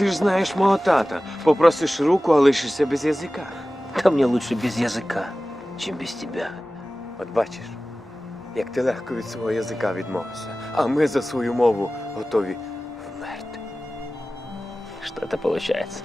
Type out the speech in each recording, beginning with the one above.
Ти ж знаєш мого тата. Попросиш руку, а лишишся без язика. Да мне лучше без языка, чем без тебя. От бачиш, як ти легко від свого язика відмовишся, а ми за свою мову готові вмерти. Что это получается?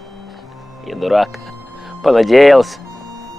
Я дурак. Понадеялся.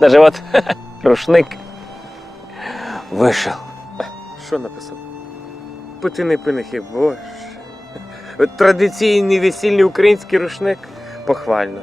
Даже вот рушник вышел. Що написав? Путини пинихи, боже. От Традиційний весільний український рушник похвально.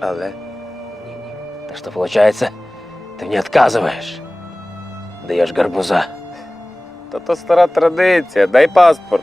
Але Так что получается, ты мне отказываешь. Даешь гарбуза. Та то стара традиція, дай паспорт.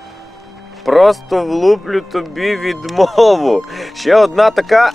Просто влуплю тобі відмову. Ще одна така.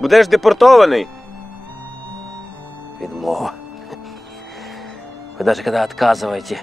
Будеш депортований. Ведьмова. Вы даже когда отказываете,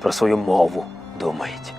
про свою мову думаете.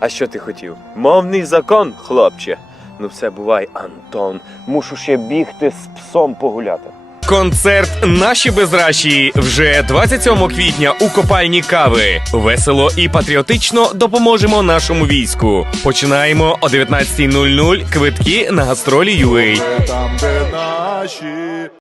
А що ти хотів? Мовний закон, хлопче. Ну все бувай, Антон. Мушу ще бігти з псом погуляти. Концерт Наші безращі вже 27 квітня у копальні кави. Весело і патріотично допоможемо нашому війську. Починаємо о 19.00 квитки на гастролі UA. там, де наші